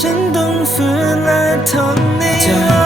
ฉันต้องฝืนและทนนี้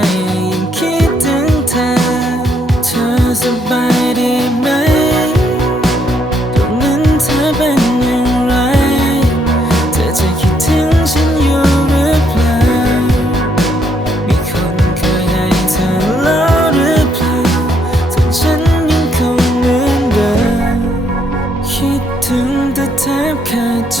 ถึงแต่แทบขาดใจ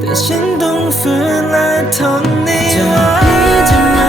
แต่ฉันต้องฝืนและทนนี้ไว้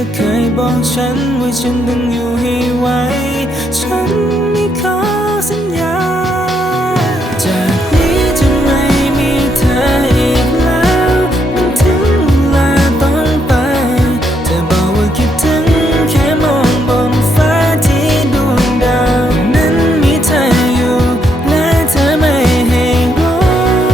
ธอเคยบอกฉันว่าฉันต้องอยู่ให้ไว